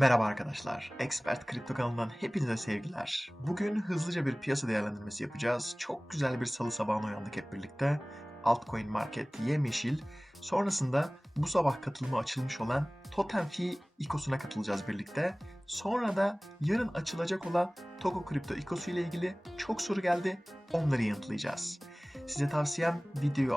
Merhaba arkadaşlar. Expert Kripto kanalından hepinize sevgiler. Bugün hızlıca bir piyasa değerlendirmesi yapacağız. Çok güzel bir salı sabahına uyandık hep birlikte. Altcoin market yemyeşil. Sonrasında bu sabah katılımı açılmış olan Totem Fee ikosuna katılacağız birlikte. Sonra da yarın açılacak olan Toko Kripto ikosu ile ilgili çok soru geldi. Onları yanıtlayacağız. Size tavsiyem videoyu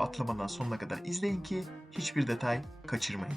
atlamadan sonuna kadar izleyin ki hiçbir detay kaçırmayın.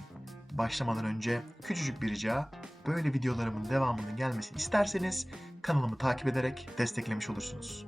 Başlamadan önce küçücük bir rica, böyle videolarımın devamının gelmesini isterseniz kanalımı takip ederek desteklemiş olursunuz.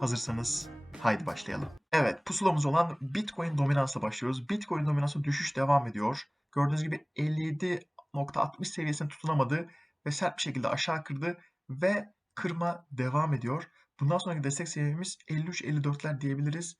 Hazırsanız haydi başlayalım. Evet pusulamız olan Bitcoin dominansla başlıyoruz. Bitcoin dominansı düşüş devam ediyor. Gördüğünüz gibi 57.60 seviyesine tutunamadı ve sert bir şekilde aşağı kırdı ve kırma devam ediyor. Bundan sonraki destek seviyemiz 53-54'ler diyebiliriz.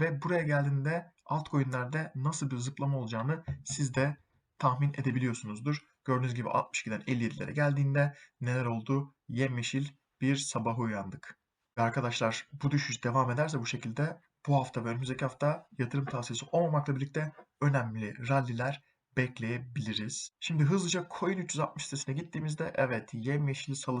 Ve buraya geldiğinde altcoin'lerde nasıl bir zıplama olacağını siz de tahmin edebiliyorsunuzdur. Gördüğünüz gibi 62'den 57'lere geldiğinde neler oldu? Yemyeşil bir sabaha uyandık. Ve arkadaşlar bu düşüş devam ederse bu şekilde bu hafta ve önümüzdeki hafta yatırım tavsiyesi olmamakla birlikte önemli ralliler bekleyebiliriz. Şimdi hızlıca Coin 360 sitesine gittiğimizde evet yemyeşil salı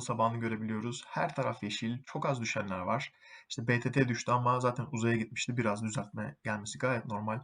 sabahını görebiliyoruz. Her taraf yeşil. Çok az düşenler var. İşte BTT düştü ama zaten uzaya gitmişti. Biraz düzeltme gelmesi gayet normal.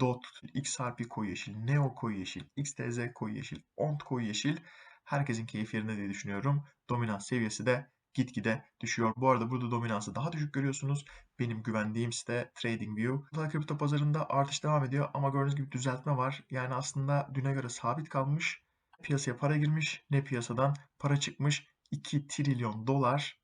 DOT, XRP koyu yeşil, Neo koyu yeşil, XTZ koyu yeşil, ONT koyu yeşil. Herkesin keyif yerinde diye düşünüyorum. Dominans seviyesi de gitgide düşüyor. Bu arada burada dominansı daha düşük görüyorsunuz. Benim güvendiğim site TradingView. Kripto pazarında artış devam ediyor ama gördüğünüz gibi düzeltme var. Yani aslında düne göre sabit kalmış. Piyasaya para girmiş. Ne piyasadan para çıkmış. 2 trilyon dolar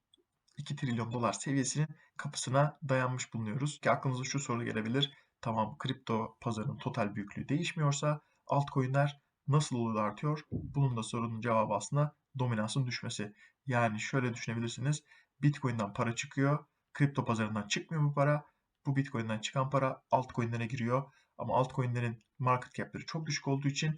2 trilyon dolar seviyesinin kapısına dayanmış bulunuyoruz. Ki aklınıza şu soru gelebilir. Tamam kripto pazarının total büyüklüğü değişmiyorsa altcoin'ler nasıl olur da artıyor? Bunun da sorunun cevabı aslında dominansın düşmesi. Yani şöyle düşünebilirsiniz. Bitcoin'den para çıkıyor. Kripto pazarından çıkmıyor bu para. Bu Bitcoin'den çıkan para altcoin'lere giriyor. Ama altcoin'lerin market cap'leri çok düşük olduğu için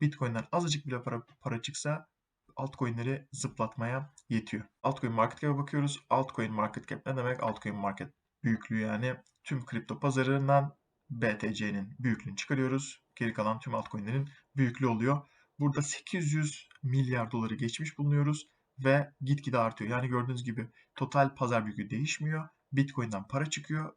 Bitcoin'den azıcık bile para, para çıksa altcoin'leri zıplatmaya yetiyor. Altcoin market cap'e bakıyoruz. Altcoin market cap ne demek? Altcoin market büyüklüğü yani tüm kripto pazarından BTC'nin büyüklüğünü çıkarıyoruz. Geri kalan tüm altcoin'lerin büyüklüğü oluyor. Burada 800 milyar doları geçmiş bulunuyoruz ve gitgide artıyor. Yani gördüğünüz gibi total pazar büyüklüğü değişmiyor. Bitcoin'den para çıkıyor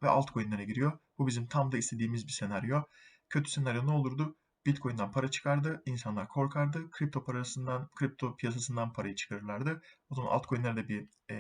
ve altcoin'lere giriyor. Bu bizim tam da istediğimiz bir senaryo. Kötü senaryo ne olurdu? Bitcoin'den para çıkardı, insanlar korkardı. Kripto parasından, kripto piyasasından parayı çıkarırlardı. O zaman altcoin'lerde bir e,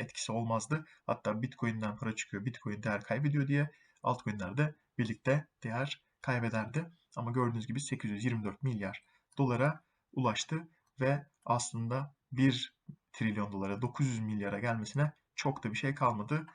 etkisi olmazdı. Hatta Bitcoin'den para çıkıyor, Bitcoin değer kaybediyor diye altcoin'lerde birlikte değer kaybederdi. Ama gördüğünüz gibi 824 milyar dolara ulaştı ve aslında 1 trilyon dolara 900 milyara gelmesine çok da bir şey kalmadı.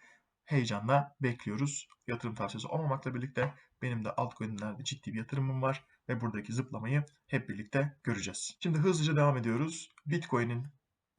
Heyecanla bekliyoruz. Yatırım tavsiyesi olmamakla birlikte benim de altcoin'lerde ciddi bir yatırımım var ve buradaki zıplamayı hep birlikte göreceğiz. Şimdi hızlıca devam ediyoruz. Bitcoin'in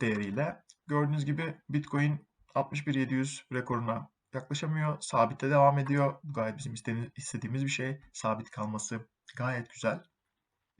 değeriyle. Gördüğünüz gibi Bitcoin 61.700 rekoruna yaklaşamıyor. Sabitte devam ediyor. Bu gayet bizim istediğimiz bir şey. Sabit kalması gayet güzel.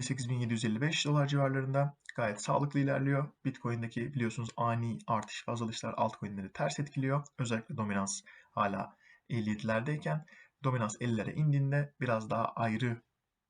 8755 dolar civarlarında gayet sağlıklı ilerliyor. Bitcoin'deki biliyorsunuz ani artış ve azalışlar altcoin'leri ters etkiliyor. Özellikle dominans hala 57'lerdeyken dominans 50'lere indiğinde biraz daha ayrı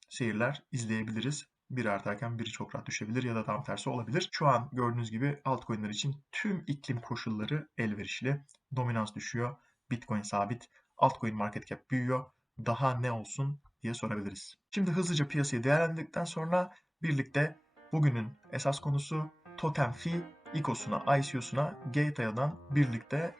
seyirler izleyebiliriz. Biri artarken biri çok rahat düşebilir ya da tam tersi olabilir. Şu an gördüğünüz gibi altcoin'ler için tüm iklim koşulları elverişli. Dominans düşüyor. Bitcoin sabit. Altcoin market cap büyüyor. Daha ne olsun diye sorabiliriz. Şimdi hızlıca piyasayı değerlendirdikten sonra birlikte bugünün esas konusu Totem Fee ICO'suna, ICO'suna Gateio'dan birlikte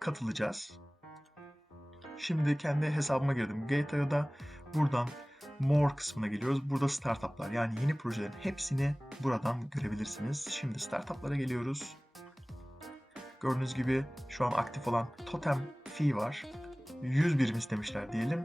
katılacağız. Şimdi kendi hesabıma girdim. Gateio'da buradan More kısmına geliyoruz. Burada startuplar yani yeni projelerin hepsini buradan görebilirsiniz. Şimdi startuplara geliyoruz. Gördüğünüz gibi şu an aktif olan Totem Fee var. 100 birim istemişler diyelim.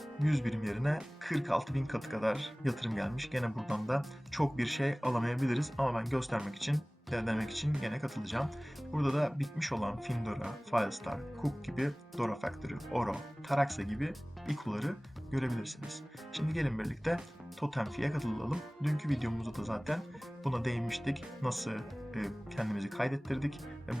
100 birim yerine 46 bin katı kadar yatırım gelmiş. Gene buradan da çok bir şey alamayabiliriz ama ben göstermek için denemek için gene katılacağım. Burada da bitmiş olan Findora, Filestar, Cook gibi Dora Factory, Oro, Taraxa gibi ikuları görebilirsiniz. Şimdi gelin birlikte Totem Fee'ye katılalım. Dünkü videomuzda da zaten buna değinmiştik. Nasıl e, kendimizi kaydettirdik ve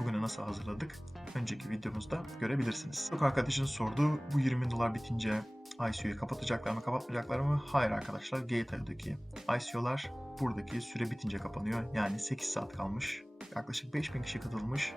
bugüne nasıl hazırladık. Önceki videomuzda görebilirsiniz. Çok arkadaşın sordu bu 20 dolar bitince ICO'yu kapatacaklar mı kapatmayacaklar mı? Hayır arkadaşlar. Gateio'daki ICO'lar buradaki süre bitince kapanıyor. Yani 8 saat kalmış. Yaklaşık 5000 kişi katılmış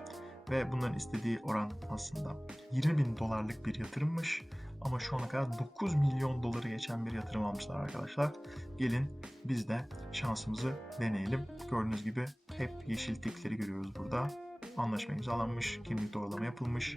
ve bunların istediği oran aslında 20 bin dolarlık bir yatırımmış. Ama şu ana kadar 9 milyon doları geçen bir yatırım almışlar arkadaşlar. Gelin biz de şansımızı deneyelim. Gördüğünüz gibi hep yeşil tikleri görüyoruz burada. Anlaşma imzalanmış, kimlik doğrulama yapılmış,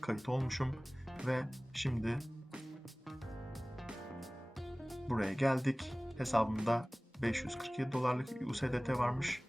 kayıt olmuşum ve şimdi buraya geldik. Hesabımda 547 dolarlık USDT varmış.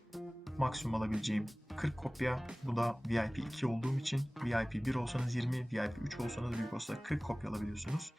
Maksimum alabileceğim 40 kopya. Bu da VIP 2 olduğum için VIP 1 olsanız 20, VIP 3 olsanız büyük olsa 40 kopya alabiliyorsunuz.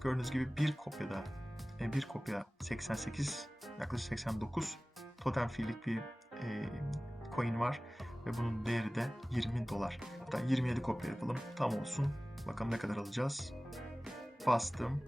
Gördüğünüz gibi bir kopyada e, bir kopya 88 yaklaşık 89 totem fee'lik bir e, coin var ve bunun değeri de 20 dolar. Hatta 27 kopya yapalım. Tam olsun. Bakalım ne kadar alacağız. Bastım.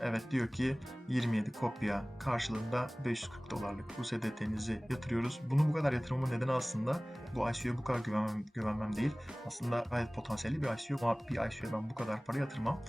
Evet diyor ki 27 kopya karşılığında 540 dolarlık USDT'nizi yatırıyoruz. Bunu bu kadar yatırmamın nedeni aslında bu ICO'ya bu kadar güvenmem, güvenmem değil. Aslında gayet potansiyelli bir ICO ama bir ICO'ya ben bu kadar para yatırmam.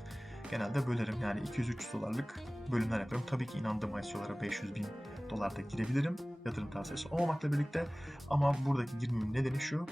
Genelde bölerim yani 200-300 dolarlık bölümler yapıyorum. Tabii ki inandığım ICO'lara 500 bin dolarda girebilirim. Yatırım tavsiyesi olmamakla birlikte. Ama buradaki girmemin nedeni şu.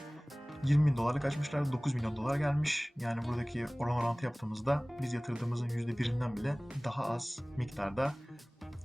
20 bin dolarlık açmışlar, 9 milyon dolar gelmiş. Yani buradaki oran orantı yaptığımızda biz yatırdığımızın %1'inden bile daha az miktarda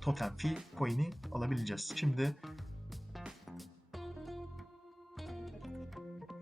totem fee coin'i alabileceğiz. Şimdi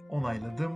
onayladım.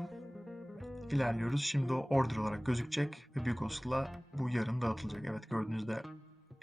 İlerliyoruz. Şimdi o order olarak gözükecek ve büyük olasılıkla bu yarın dağıtılacak. Evet gördüğünüzde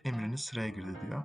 emriniz sıraya girdi diyor.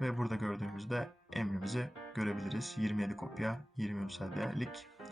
Ve burada gördüğümüzde emrimizi görebiliriz. 27 kopya, 20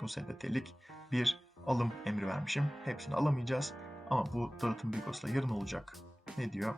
USDT'lik bir alım emri vermişim. Hepsini alamayacağız. Ama bu dağıtım büyük olasılıkla yarın olacak. Ne diyor?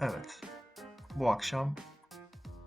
Evet. Bu akşam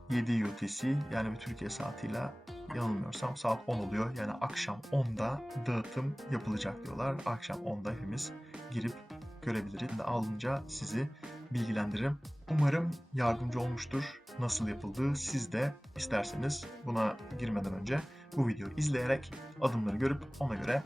7 UTC yani bir Türkiye saatiyle yanılmıyorsam saat 10 oluyor. Yani akşam 10'da dağıtım yapılacak diyorlar. Akşam 10'da hepimiz girip görebiliriz. Alınca sizi bilgilendiririm. Umarım yardımcı olmuştur nasıl yapıldığı. Siz de isterseniz buna girmeden önce bu videoyu izleyerek adımları görüp ona göre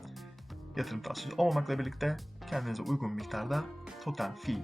yatırım tavsiyesi olmamakla birlikte kendinize uygun miktarda totem fee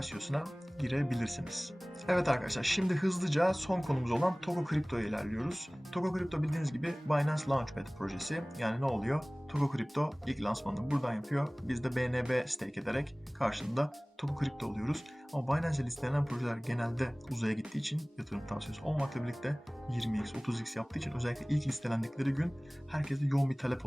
ICO'suna girebilirsiniz. Evet arkadaşlar şimdi hızlıca son konumuz olan Togo Crypto'ya ilerliyoruz. Togo Crypto bildiğiniz gibi Binance Launchpad projesi. Yani ne oluyor? Togo Crypto ilk lansmanını buradan yapıyor. Biz de BNB stake ederek karşında Togo Crypto oluyoruz. Ama Binance'e listelenen projeler genelde uzaya gittiği için yatırım tavsiyesi olmakla birlikte 20x, 30x yaptığı için özellikle ilk listelendikleri gün herkeste yoğun bir talep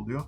oluyor.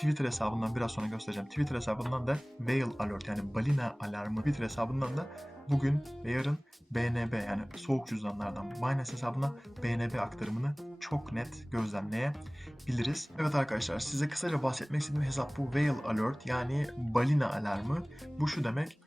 Twitter hesabından biraz sonra göstereceğim. Twitter hesabından da Whale Alert yani balina alarmı Twitter hesabından da bugün ve yarın BNB yani soğuk cüzdanlardan Binance hesabına BNB aktarımını çok net gözlemleyebiliriz. Evet arkadaşlar size kısaca bahsetmek istediğim hesap bu Whale Alert yani balina alarmı. Bu şu demek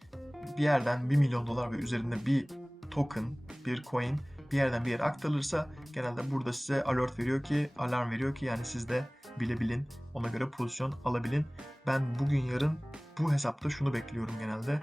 bir yerden 1 milyon dolar ve üzerinde bir token, bir coin bir yerden bir yere aktarılırsa genelde burada size alert veriyor ki, alarm veriyor ki yani siz de bilebilin, ona göre pozisyon alabilin. Ben bugün yarın bu hesapta şunu bekliyorum genelde.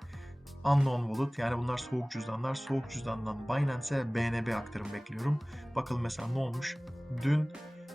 Unknown Wallet yani bunlar soğuk cüzdanlar. Soğuk cüzdandan Binance'e BNB aktarım bekliyorum. Bakalım mesela ne olmuş? Dün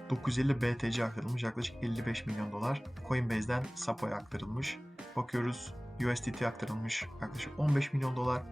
950 BTC aktarılmış yaklaşık 55 milyon dolar. Coinbase'den Sapo'ya aktarılmış. Bakıyoruz USDT aktarılmış yaklaşık 15 milyon dolar.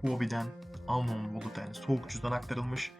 Huobi'den Unknown Wallet yani soğuk cüzdan aktarılmış.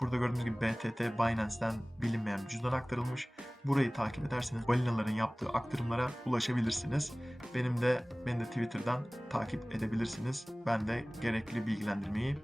Burada gördüğünüz gibi BTT Binance'den bilinmeyen bir cüzdan aktarılmış. Burayı takip ederseniz balinaların yaptığı aktarımlara ulaşabilirsiniz. Benim de beni de Twitter'dan takip edebilirsiniz. Ben de gerekli bilgilendirmeyi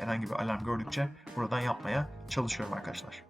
herhangi bir alarm gördükçe buradan yapmaya çalışıyorum arkadaşlar.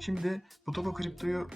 Şimdi bu Togo Kripto'yu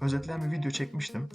özetleyen bir video çekmiştim.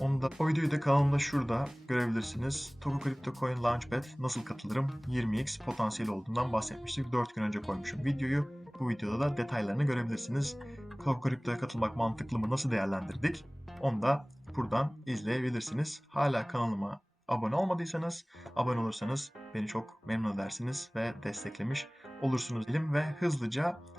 Onu da, o videoyu da kanalımda şurada görebilirsiniz. Togo Crypto Coin Launchpad nasıl katılırım 20x potansiyeli olduğundan bahsetmiştik. 4 gün önce koymuşum videoyu. Bu videoda da detaylarını görebilirsiniz. Togo Crypto'ya katılmak mantıklı mı nasıl değerlendirdik? Onu da buradan izleyebilirsiniz. Hala kanalıma abone olmadıysanız abone olursanız beni çok memnun edersiniz ve desteklemiş olursunuz dilim ve hızlıca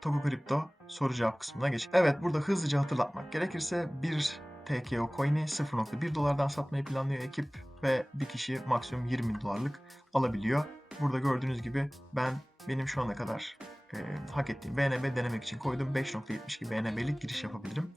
Togo Crypto soru cevap kısmına geç. Evet burada hızlıca hatırlatmak gerekirse bir TKO coin'i 0.1 dolardan satmayı planlıyor ekip ve bir kişi maksimum 20 dolarlık alabiliyor. Burada gördüğünüz gibi ben benim şu ana kadar e, hak ettiğim BNB denemek için koydum. 5.72 BNB'lik giriş yapabilirim.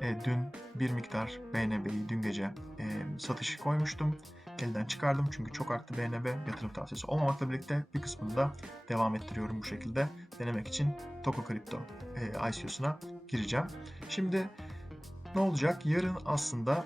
E, dün bir miktar BNB'yi dün gece e, satışı koymuştum. elden çıkardım. Çünkü çok arttı BNB yatırım tavsiyesi olmamakla birlikte bir kısmını da devam ettiriyorum bu şekilde. Denemek için Toko Crypto e, ICO'suna gireceğim. Şimdi ne olacak? Yarın aslında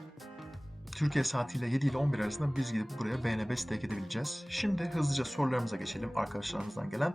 Türkiye saatiyle 7 ile 11 arasında biz gidip buraya BNB stake edebileceğiz. Şimdi hızlıca sorularımıza geçelim arkadaşlarımızdan gelen,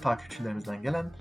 takipçilerimizden gelen.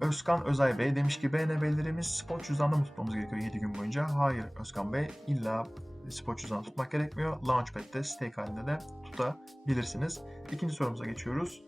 Özkan Özay Bey demiş ki BNB'lerimiz spot cüzdanında mı tutmamız gerekiyor 7 gün boyunca? Hayır Özkan Bey illa spot cüzdan tutmak gerekmiyor. Launchpad'de stake halinde de tutabilirsiniz. İkinci sorumuza geçiyoruz.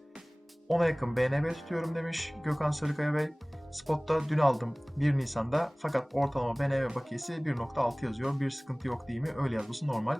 10'a yakın BNB tutuyorum demiş Gökhan Sarıkaya Bey. Spot'ta dün aldım 1 Nisan'da fakat ortalama BNB bakiyesi 1.6 yazıyor. Bir sıkıntı yok değil mi? Öyle yazması normal.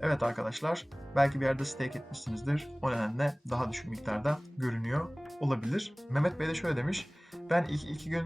Evet arkadaşlar belki bir yerde stake etmişsinizdir. O nedenle daha düşük miktarda görünüyor olabilir. Mehmet Bey de şöyle demiş. Ben ilk iki gün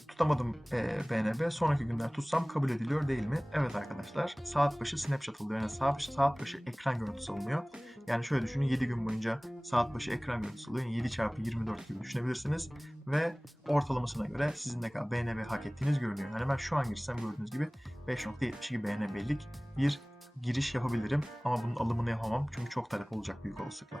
tutamadım e, BNB. Sonraki günler tutsam kabul ediliyor değil mi? Evet arkadaşlar. Saat başı snapshot alıyor. Yani saat başı, saat başı ekran görüntüsü alınıyor. Yani şöyle düşünün 7 gün boyunca saat başı ekran görüntüsü alıyor. Yani 7 çarpı 24 gibi düşünebilirsiniz. Ve ortalamasına göre sizin ne kadar BNB hak ettiğiniz görünüyor. Yani ben şu an girsem gördüğünüz gibi 5.72 BNB'lik bir giriş yapabilirim. Ama bunun alımını yapamam. Çünkü çok talep olacak büyük olasılıkla.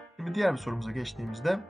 Şimdi diğer bir sorumuza geçtiğimizde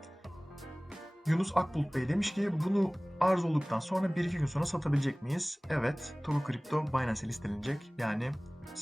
Yunus Akbulut Bey demiş ki bunu arz olduktan sonra 1-2 gün sonra satabilecek miyiz? Evet. Toro Crypto Binance'e listelenecek. Yani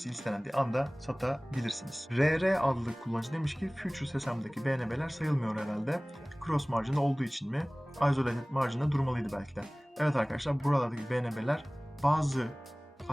listelendiği anda satabilirsiniz. RR adlı kullanıcı demiş ki Futures hesabındaki BNB'ler sayılmıyor herhalde. Cross margin'da olduğu için mi? Isolated margin'da durmalıydı belki de. Evet arkadaşlar buralardaki BNB'ler bazı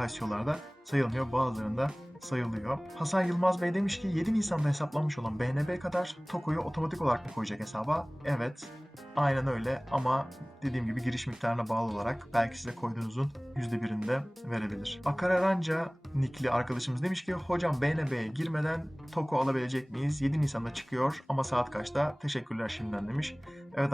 ICO'larda sayılmıyor bazılarında sayılıyor. Hasan Yılmaz Bey demiş ki 7 Nisan'da hesaplanmış olan BNB kadar Toko'yu otomatik olarak mı koyacak hesaba? Evet. Aynen öyle ama dediğim gibi giriş miktarına bağlı olarak belki size koyduğunuzun %1'inde verebilir. Akararanca nickli arkadaşımız demiş ki hocam BNB'ye girmeden Toko alabilecek miyiz? 7 Nisan'da çıkıyor ama saat kaçta? Teşekkürler şimdiden demiş. Evet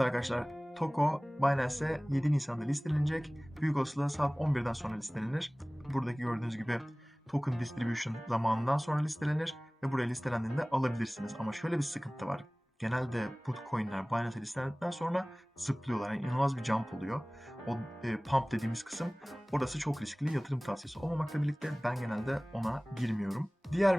arkadaşlar Toko Binance'e 7 Nisan'da listelenecek. Büyük olasılıkla saat 11'den sonra listelenir. Buradaki gördüğünüz gibi token distribution zamanından sonra listelenir ve buraya listelendiğinde alabilirsiniz. Ama şöyle bir sıkıntı var. Genelde bu coinler Binance'e listelendikten sonra zıplıyorlar. Yani inanılmaz bir jump oluyor. O e, pump dediğimiz kısım orası çok riskli. Yatırım tavsiyesi olmamakla birlikte ben genelde ona girmiyorum. Diğer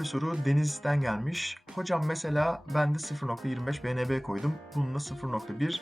bir soru Deniz'den gelmiş. Hocam mesela ben de 0.25 BNB koydum. Bununla 0.1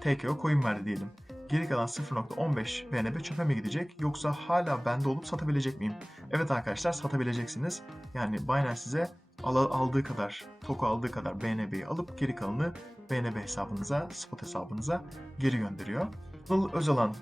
TKO coin verdi diyelim. Geri kalan 0.15 BNB çöpe mi gidecek yoksa hala bende olup satabilecek miyim? Evet arkadaşlar satabileceksiniz. Yani Binance size aldığı kadar, toku aldığı kadar BNB'yi alıp geri kalanı BNB hesabınıza, spot hesabınıza geri gönderiyor. Anıl Özalan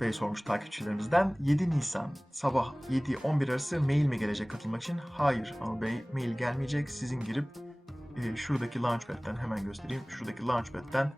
Bey sormuş takipçilerimizden. 7 Nisan sabah 7-11 arası mail mi gelecek katılmak için? Hayır Anıl Bey mail gelmeyecek. Sizin girip e, şuradaki Launchpad'den hemen göstereyim. Şuradaki Launchpad'den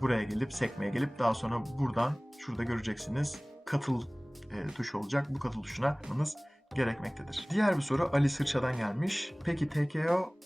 buraya gelip sekmeye gelip daha sonra buradan şurada göreceksiniz katıl e, tuşu olacak. Bu katıl tuşuna tıklamanız gerekmektedir. Diğer bir soru Ali Sırça'dan gelmiş. Peki TKO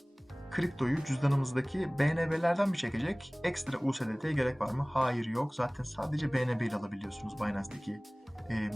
kriptoyu cüzdanımızdaki BNB'lerden mi çekecek? Ekstra USDT'ye gerek var mı? Hayır yok. Zaten sadece BNB ile alabiliyorsunuz Binance'daki e, e,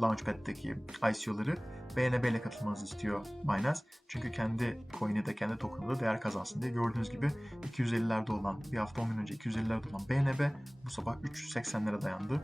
Launchpad'deki ICO'ları. BNB ile katılmanızı istiyor Binance. Çünkü kendi coin'e de kendi token'ı da değer kazansın diye. Gördüğünüz gibi 250'lerde olan, bir hafta 10 gün önce 250'lerde olan BNB bu sabah 380'lere dayandı.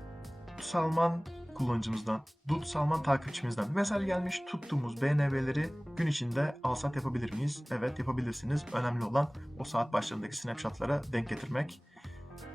Salman kullanıcımızdan, Dut Salman takipçimizden mesaj gelmiş. Tuttuğumuz BNB'leri gün içinde alsat yapabilir miyiz? Evet yapabilirsiniz. Önemli olan o saat başlarındaki snapshotlara denk getirmek.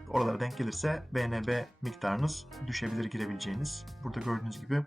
Oralara denk gelirse BNB miktarınız düşebilir girebileceğiniz. Burada gördüğünüz gibi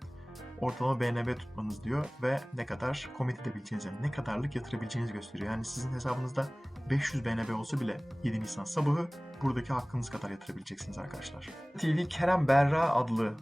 ortalama BNB tutmanız diyor ve ne kadar commit edebileceğiniz yani ne kadarlık yatırabileceğinizi gösteriyor. Yani sizin hesabınızda 500 BNB olsa bile 7 Nisan sabahı buradaki hakkınız kadar yatırabileceksiniz arkadaşlar. TV Kerem Berra adlı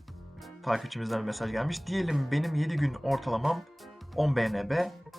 takipçimizden bir mesaj gelmiş. Diyelim benim 7 gün ortalamam 10 BNB,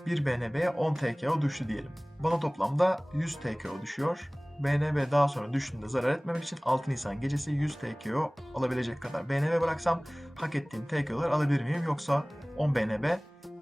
1 BNB'ye 10 TKO düştü diyelim. Bana toplamda 100 TKO düşüyor. BNB daha sonra düştüğünde zarar etmemek için 6 Nisan gecesi 100 TKO alabilecek kadar BNB bıraksam hak ettiğim TKO'ları alabilir miyim yoksa 10 BNB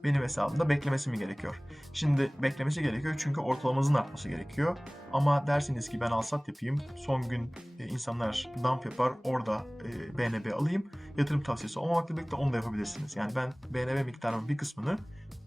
benim hesabımda beklemesi mi gerekiyor? Şimdi beklemesi gerekiyor çünkü ortalamanızın artması gerekiyor. Ama dersiniz ki ben alsat yapayım, son gün e, insanlar dump yapar, orada e, BNB alayım. Yatırım tavsiyesi olmamakla birlikte onu da yapabilirsiniz. Yani ben BNB miktarımın bir kısmını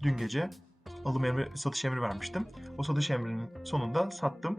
dün gece alım emri, satış emri vermiştim. O satış emrinin sonunda sattım.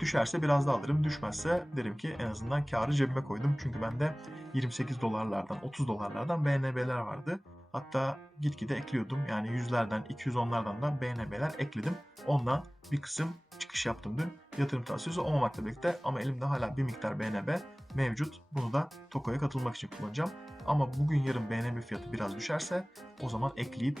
Düşerse biraz daha alırım. Düşmezse derim ki en azından karı cebime koydum. Çünkü bende 28 dolarlardan 30 dolarlardan BNB'ler vardı. Hatta gitgide ekliyordum. Yani yüzlerden, 210'lardan da BNB'ler ekledim. Ondan bir kısım çıkış yaptım dün. Yatırım tavsiyesi olmamakla birlikte ama elimde hala bir miktar BNB mevcut. Bunu da Toko'ya katılmak için kullanacağım. Ama bugün yarın BNB fiyatı biraz düşerse o zaman ekleyip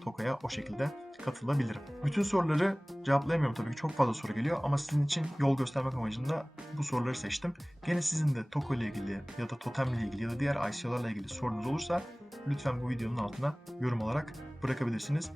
Toko'ya o şekilde katılabilirim. Bütün soruları cevaplayamıyorum tabii ki çok fazla soru geliyor ama sizin için yol göstermek amacında bu soruları seçtim. Gene sizin de Toko ile ilgili ya da Totem ile ilgili ya da diğer ICO'larla ilgili sorunuz olursa lütfen bu videonun altına yorum olarak bırakabilirsiniz.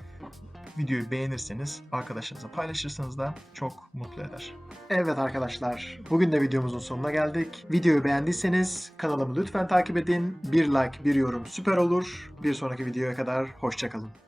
Videoyu beğenirseniz, arkadaşlarınızla paylaşırsanız da çok mutlu eder. Evet arkadaşlar, bugün de videomuzun sonuna geldik. Videoyu beğendiyseniz kanalımı lütfen takip edin. Bir like, bir yorum süper olur. Bir sonraki videoya kadar hoşçakalın.